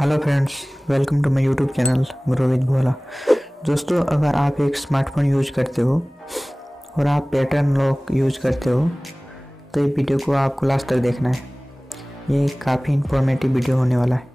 Hello friends welcome to my YouTube channel Guruvid Bhola दोस्तों, अगर आप एक स्मार्टफ़ोन यूज़ करते हो, और आप पैटर्न लॉक यूज़ करते हो तो ये वीडियो को आपको लास्ट तक देखना है। ये काफ़ी इंफॉर्मेटिव वीडियो होने वाला है,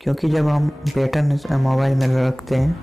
क्योंकि जब हम पैटर्न मोबाइल में रखते हैं,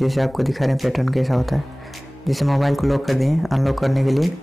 जैसे आपको दिखा रहे हैं पैटर्न कैसा होता है, जैसे मोबाइल को लॉक कर दिए अनलॉक करने के लिए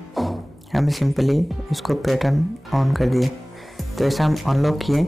हम सिंपली इसको पैटर्न ऑन कर दिए। तो ऐसा हम अनलॉक किए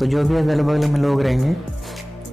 तो जो भी अगल बगल में लोग रहेंगे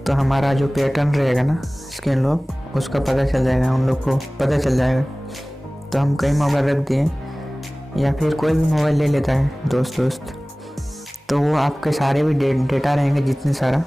तो हमारा जो पैटर्न रहेगा ना स्क्रीन लॉक उसका पता चल जाएगा उन लोग को पता चल जाएगा। तो हम कई मोबाइल रख दिए या फिर कोई भी मोबाइल ले लेता है दोस्त दोस्त तो वो आपके सारे भी डे, डेटा रहेंगे जितने सारा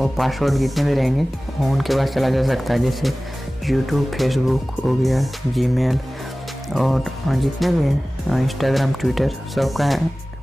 और पासवर्ड जितने भी रहेंगे वो उनके पास चला जा सकता है। जैसे यूट्यूब फेसबुक हो गया जी और जितने भी हैं इंस्टाग्राम ट्विटर सबका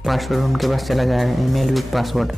पासवर्ड उनके पास चला जाएगा ईमेल विथ पासवर्ड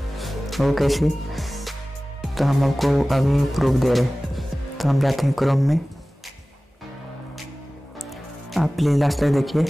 वो कैसे तो हम आपको अभी प्रूफ दे रहे तो हम जाते हैं क्रोम में। आप प्लीज़ लास्ट तक देखिए।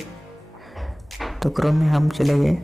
तो क्रोम में हम चले गए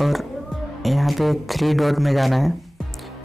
और यहाँ पे थ्री डॉट में जाना है।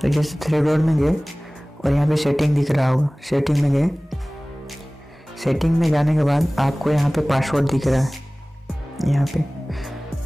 तो जैसे थ्री डॉट में गए और यहाँ पे सेटिंग दिख रहा होगा। सेटिंग में गए। सेटिंग में जाने के बाद आपको यहाँ पे पासवर्ड दिख रहा है। यहाँ पे।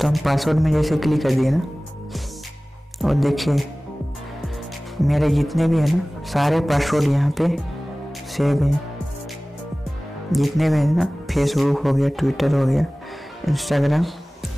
तो हम पासवर्ड में जैसे क्लिक कर दिए ना। और देखिए, मेरे जितने भी हैं ना, सारे पासवर्ड यहाँ पे सेव हैं। जितने भी हैं ना फेसबुक हो गया ट्विटर हो गया इंस्टाग्राम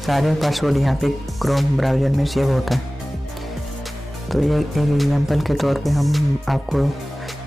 सारे पासवर्ड यहाँ पे क्रोम ब्राउज़र में सेव होता है। तो ये एक एग्जांपल के तौर पे हम आपको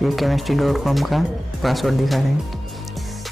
ये केमिस्ट्री डॉट कॉम का पासवर्ड दिखा रहे हैं।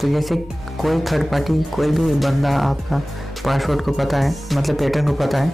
तो जैसे कोई थर्ड पार्टी कोई भी बंदा आपका पासवर्ड को पता है मतलब पैटर्न को पता है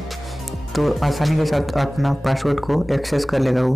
तो आसानी के साथ अपना पासवर्ड को एक्सेस कर लेगा वो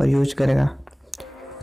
और यूज़ करेगा।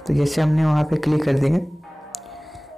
तो जैसे हमने वहाँ पे क्लिक कर दिए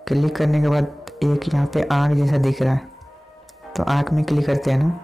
क्लिक करने के बाद एक यहाँ पे आँख जैसा दिख रहा है तो आँख में क्लिक करते हैं ना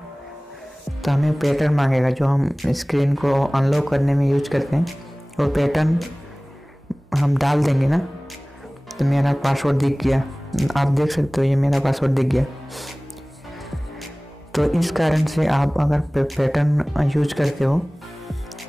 तो हमें पैटर्न मांगेगा जो हम स्क्रीन को अनलॉक करने में यूज़ करते हैं। वो पैटर्न हम डाल देंगे ना तो मेरा पासवर्ड दिख गया। आप देख सकते हो, ये मेरा पासवर्ड दिख गया। तो इस कारण से आप अगर पैटर्न यूज़ करते हो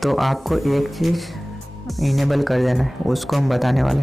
तो आपको एक चीज़ इनेबल कर देना है, उसको हम बताने वाले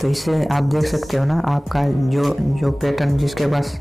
तो इससे आप देख सकते हो ना, आपका जो जो पैटर्न जिसके पास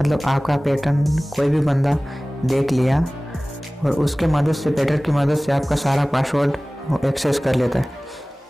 मतलब आपका पैटर्न कोई भी बंदा देख लिया, और उसके मदद से पैटर्न की मदद से आपका सारा पासवर्ड एक्सेस कर लेता है।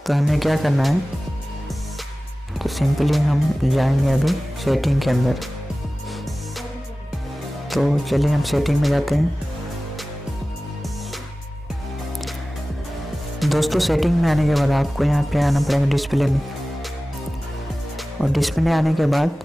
तो हमें क्या करना है तो सिंपली हम जाएँगे अभी सेटिंग के अंदर। तो चलिए हम सेटिंग में जाते हैं। दोस्तों, सेटिंग में आने के बाद आपको यहाँ पे आना पड़ेगा डिस्प्ले में। और डिस्प्ले आने के बाद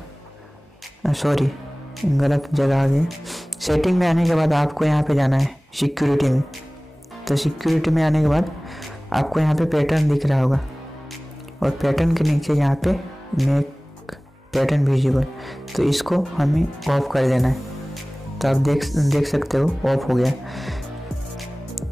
सॉरी गलत जगह आ गई। सेटिंग में आने के बाद आपको यहाँ पे जाना है सिक्योरिटी में। तो सिक्योरिटी में आने के बाद आपको यहाँ पे पैटर्न दिख रहा होगा। और पैटर्न के नीचे यहाँ पे मेक पैटर्न विजिबल तो इसको हमें ऑफ़ कर देना है। तो आप देख देख सकते हो ऑफ़ हो गया।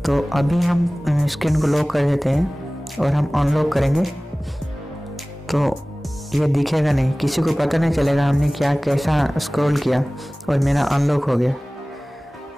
तो अभी हम स्क्रीन को लॉक कर देते हैं और हम अनलॉक करेंगे। तो ये दिखेगा नहीं, किसी को पता नहीं चलेगा हमने क्या, कैसा स्क्रॉल किया और मेरा अनलॉक हो गया।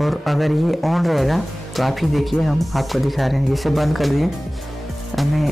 और अगर ये ऑन रहेगा तो आप ही देखिए, हम आपको दिखा रहे हैं। जिसे बंद कर दिए। हमें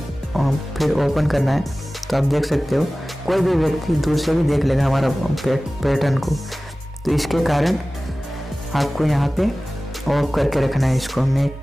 फिर ओपन करना है। तो आप देख सकते हो, कोई भी व्यक्ति दूर से भी देख लेगा हमारा पैटर्न को। तो इसके कारण आपको यहाँ पे ऑफ़ करके रखना है इसको। मेक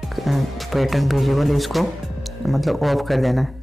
पैटर्न विजिबल इसको मतलब ऑफ़ कर देना है।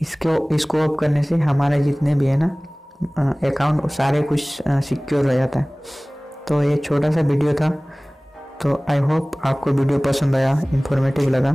इसको इसको ऑफ़ करने से हमारे जितने भी है ना अकाउंट सारे कुछ सिक्योर हो जाता है। तो ये छोटा सा वीडियो था। तो आई होप आपको वीडियो पसंद आया इन्फॉर्मेटिव लगा।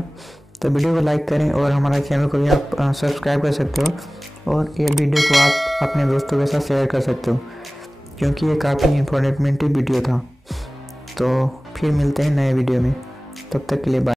तो वीडियो को लाइक करें और हमारा चैनल को भी आप सब्सक्राइब कर सकते हो और ये वीडियो को आप अपने दोस्तों के साथ शेयर कर सकते हो, क्योंकि ये काफ़ी इन्फॉर्मेटिव वीडियो था। तो फिर मिलते हैं नए वीडियो में। तब तक के लिए बाय